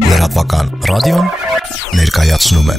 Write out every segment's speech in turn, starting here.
Լրատվական ռադիոն ներկայացնում է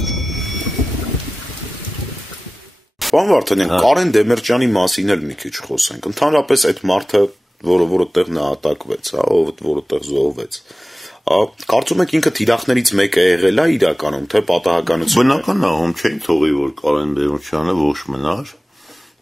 Պարոն Վարդանյան, Կարեն Դեմիրճյանի մասին էլ մի քիչ խոսենք։ Ընդհանրապես այդ մարդը, որը որտեղ նահատակվեց, հա, ով որտեղ զոհվեց, կարծում եք ինքը թիրախներից մեկը եղել է իրականում, թե պատահականություն։ Բնական է, ում չէին թողի, որ Կարեն Դեմիրճյանը ողջ մնար։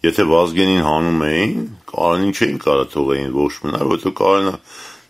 Եթե Վազգենին հանում էին, Կարենին չէին կարա թողեին ողջ մնար, որովհետեւ Կարենը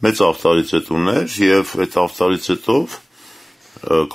մեծ ավտարիցետ ուներ եւ այդ ավտարիցետով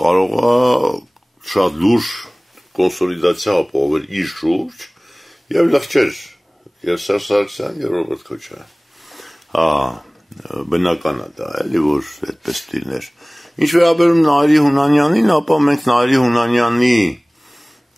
կարող է շատ լուրջ կոնսոլիդացիա ապահովել իր շուրջ եւ լղջեր եւ Սերժ Սարգսյան եւ Ռոբերտ Քոչարյան։ Հա, բնական է դա, էլի որ այդպես լիներ։ Ինչ վերաբերում Նարի Հունանյանին, ապա մենք Նարի Հունանյանի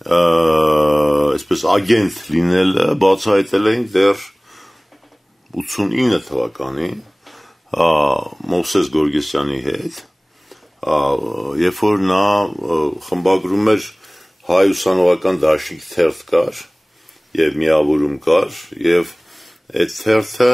այսպես ագենտ լինելը բացահայտել էին դեռ 89 թվականին Մովսես Գորգեսյանի հետ, երբ որ նա խմբագրում էր հայ ուսանողական դաշինք թերթ կար եւ միավորում կար եւ այդ թերթը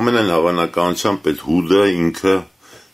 ամենայն հավանականությամբ այդ հուդը ինքը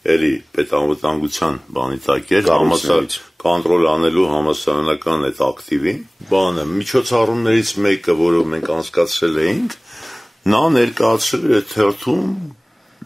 էլի պետանվտանգության բանի տակ էր համասար կոնտրոլ անելու համասարանական այդ ակտիվին բանը միջոցառումներից մեկը որը մենք անցկացրել էինք նա ներկայացրել էր թերթում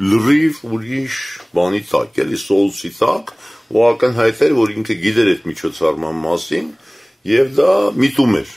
լրիվ ուրիշ բանի տակ, էլի սոլսի տակ, ու ակնհայտ էր, որ ինքը գիտեր այդ միջոցառման մասին եւ դա միտում էր։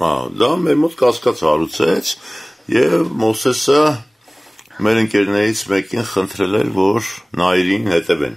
Հա, դա մեր մոտ կասկած հարուցեց եւ Մոսեսը մեր ընկերներից մեկին խնդրել էր, որ նայրին հետևեն,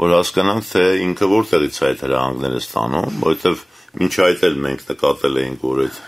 որ հասկանանք, թե ինքը որտեղից այդ հրահանգները ստանում, որովհետեւ մինչ այդ էլ մենք նկատել էինք, որ այդ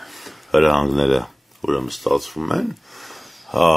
հրահանգները ուրեմն ստացվում են։ Հա,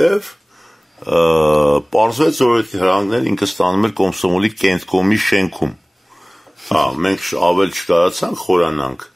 եւ Պարզվեց, որ այդ հրանքները ինքը ստանում էր Կոմսոմոլի կենտկոմի շենքում։ Հա, մենք ավել չկարացանք խորանանք,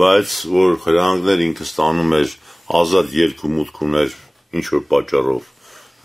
բայց որ հրանքներ ինքը ստանում էր ազատ երկու մուտք ուներ ինչ որ պատճառով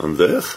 այնտեղ,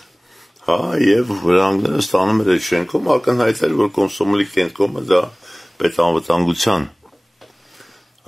հա, եւ հրանքները ստանում էր այդ շենքում, ակնհայտ էր, որ Կոմսոմոլի կենտկոմը դա պետանվտանգության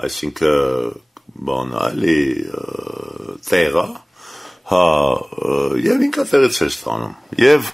այսինքն բան այլի տեղա Հա, եւ ինքը տեղից էր ստանում։ Եվ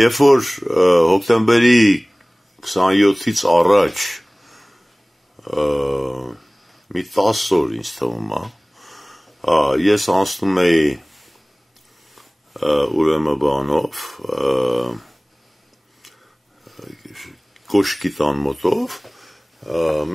երբ որ հոկտեմբերի 27-ից առաջ մի 10 օր ինձ թվում է, հա, ես անցնում էի ուրեմն բանով կոշկի տան մոտով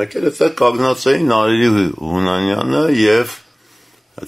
մեկ էլ այդտեղ կանգնած էին Նարերի Հունանյանը եւ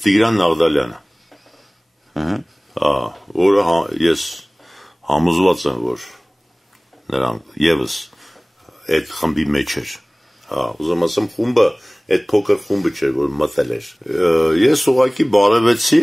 Տիգրան Նաղդալյանը որը հա, ես համոզված եմ, որ նրանք եւս այդ խմբի մեջ էր։ Հա, ուզում ասեմ խումբը այդ փոքր խումբը չէր, որ մտել էր։ Ես ուղակի բարևեցի,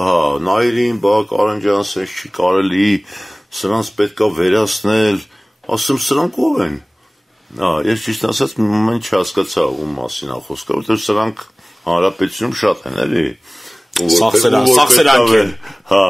հա, նայրին, բա Կարանջան, սենց չի կարելի, սրանց պետքա վերացնել, ասում սրանք ով են։ Հա, ես ճիշտ ասած մի մոմենտ չհասկացա ում մասին է խոսքը, որովհետև սրանք հանրապետությունում շատ են, էլի։ Սախսերանք, սախսերանք են։ Հա,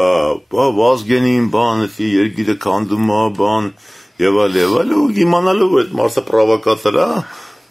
հա, վազգենին բան, էսի երգիրը կանդում է, բան, եւ այլ եւ այլ, ու իմանալու որ այդ մարդը պրովոկատոր է,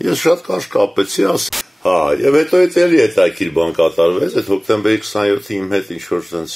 ես շատ կարճ կապեցի, աս Հա, եւ հետո այդ էլի հետաքրիր բան կատարվեց, այդ հոկտեմբերի 27-ը իմ հետ ինչ որ sense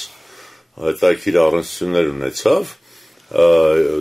հետաքրիր առնչություններ ունեցավ։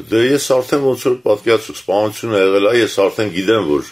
Դե ես արդեն ոնց որ պատկերացուկ սպանությունը եղել է, ես արդեն գիտեմ որ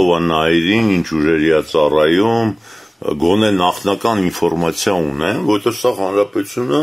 ով է նայրին, ինչ ուժերի է ծառայում, գոնե նախնական ինֆորմացիա ունեն, որտեղ սա հանրապետությունը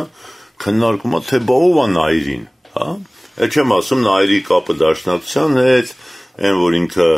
քննարկում է թե բա ով է նայրին, հա? Այդ չեմ ասում նայրի կապը դաշնակցության հետ, այն որ ինքը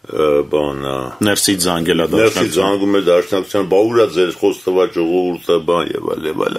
բան ներսից զանգելա դաշնակցության ներսից զանգում է դաշնակցության բա ուրա ձեր խոստովա ժողովուրդը բան եւ այլ եւ այլ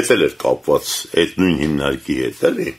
այդ էլ էր կապված այդ նույն հիմնարկի հետ էլի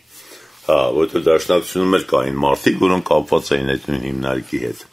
հա որտեղ դաշնակցությունում էլ կային մարդիկ որոնք կապված էին այդ նույն հիմնարկի հետ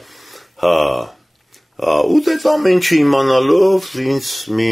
հա ու դե ամեն ինչը իմանալով ինձ մի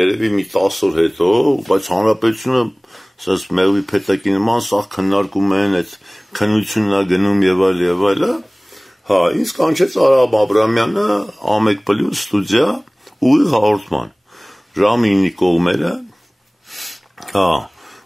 երևի մի 10 օր հետո, բայց հանրապետությունը ասես մեղվի փետակի նման սա քննարկում են, այդ քննությունն է գնում եւ այլ եւ այլը։ Հա, ինձ կանչեց Արաբ Աբրամյանը Ամեկ Պլյուս ստուդիա ուղի հաղորդման։ Ժամի 9-ի կողմերը։ Հա,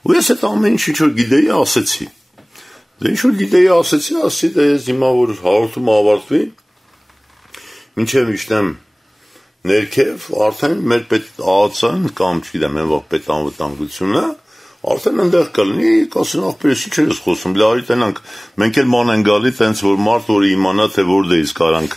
ու ես այդ ամեն ինչ ինչ որ գիտեի, ասեցի։ Դե ինչ որ գիտեի, ասեցի, ասի դե ես հիմա որ հաղորդումը ավարտվի, մինչև իշտեմ ներքև արդեն մեր պետ ԱԱՑ-ն կամ չգիտեմ, որ պետ անվտանգությունը արդեն այնտեղ կլինի, կասեն ախպերս ինչ ես խոսում, լարի տենանք, մենք էլ ման են գալի տենց որ մարդ որ իմանա թե որտեղից կարանք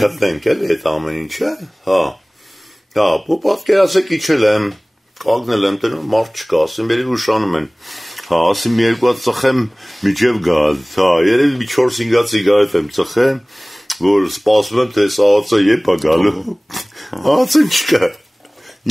գտնենք էլ այդ ամեն ինչը, հա։ Հա, ու պատկերացեք իջել եմ, կանգնել եմ տենում, մարդ չկա, ասեմ, բերի ուշանում են։ Հա, ասեմ մի երկու հատ ծխեմ միջև գա, հա, երևի մի 4-5 հատ սիգարետ եմ ծխեմ, որ սպասում եմ թե սա հացը երբ է գալու։ Հացը չկա։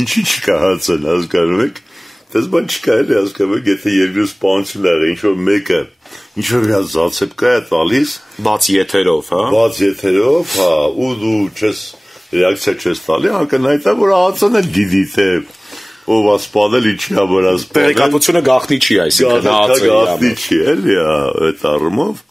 Ինչի չկա հացը, հասկանում եք։ Դες բան չկա էլի հասկանում եք, եթե երկու սպանություն աղ, ինչ որ մեկը ինչ որ մի զացեպկա է տալիս, Բաց եթերով, հա։ բաց եթերով, հա, ու դու չես ռեակցիա չես տալի, անկնայտ է որ հացն էլ գիտի թե ով է սպանել, ինչի է վրա սպանել։ Տեղեկատվությունը գախնի չի, այսինքն հացը գաղտնի չի էլի, այդ առումով։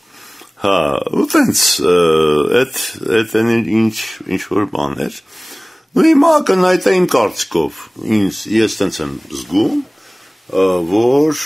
Հա, ու տենց այդ այդ ինչ ինչ որ բաներ։ Ну հիմա կնայտ է իմ կարծիքով, ինձ ես տենց եմ զգում, որ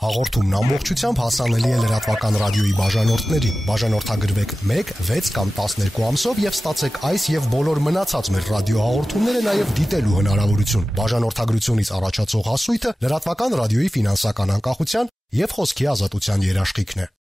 Հաղորդումն ամբողջությամբ հասանելի է լրատվական ռադիոյի բաժանորդներին։ Բաժանորդագրվեք 1, 6 կամ 12 ամսով եւ ստացեք այս եւ բոլոր մնացած մեր ռադիոհաղորդումները նաեւ դիտելու հնարավորություն։ Բաժանորդագրությունից առաջացող հասույթը լրատվական ռադիոյի ֆինանսական անկախության եւ խոսքի ազատության երաշխիքն է։